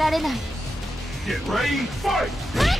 られない Get ready, fight!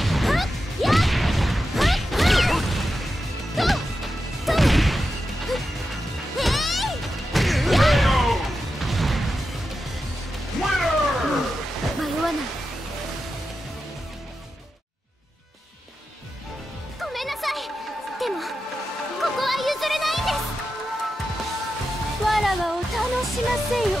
しませよ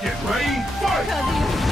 Get ready, fight!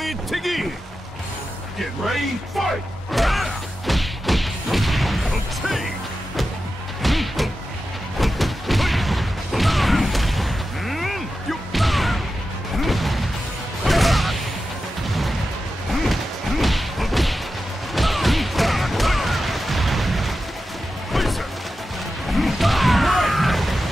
健康一滴 Get ready,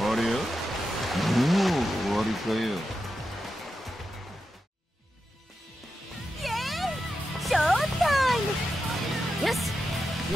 あれよもう終わりかよ。ショータイム！よし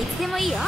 いつでもいいよ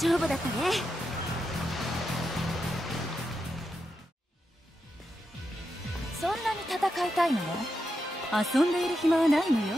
勝負だったね。そんなに戦いたいの？遊んでいる暇はないのよ。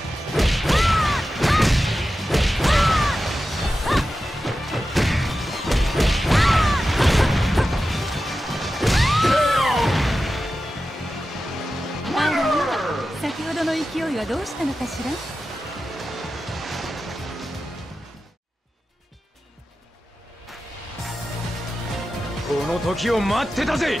この時を待ってたぜ。よ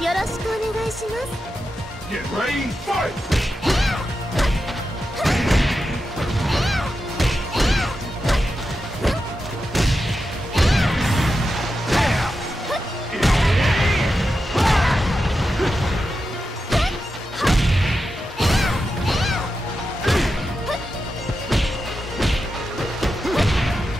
ろしくお願いします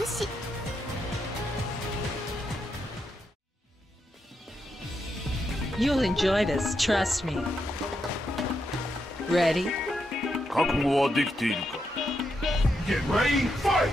武士 You'll enjoy this, trust me. Ready? 覚悟はできているか Get ready, fight!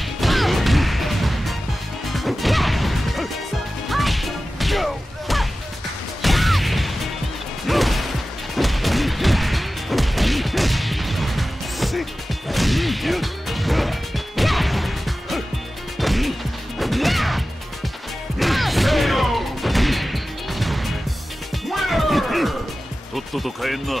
とと変えんな。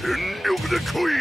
全力で来い。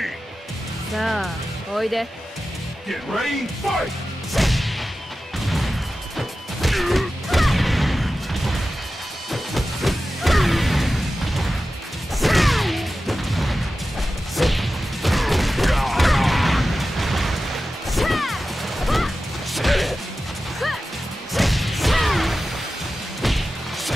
さあおいで。Get ready, fight!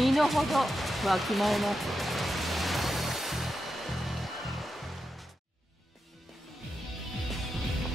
身の程わきまえます。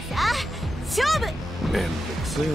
さあ勝負。めんどくせえな。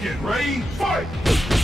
Get ready, fight!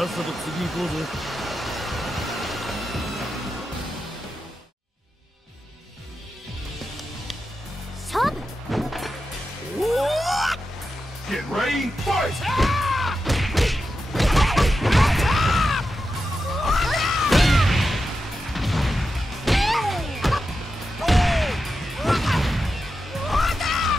さっさと次行こうぜ。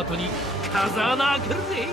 のハートに風穴開けるぜ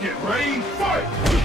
Get ready, fight!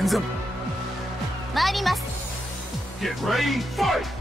剣山参ります Get ready, fight!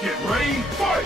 Get ready, fight!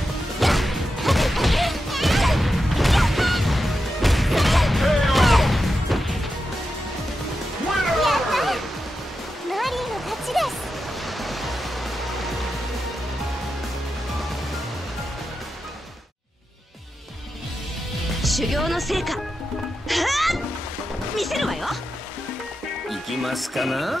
ますかな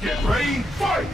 Get ready, fight!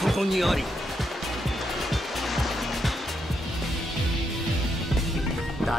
ここにあり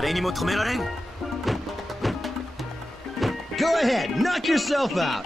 誰にも止められん Go ahead, knock yourself out.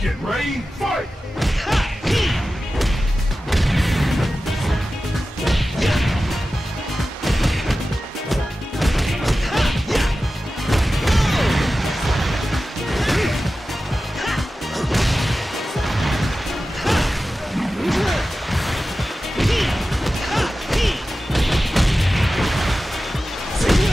Get ready, fight! 「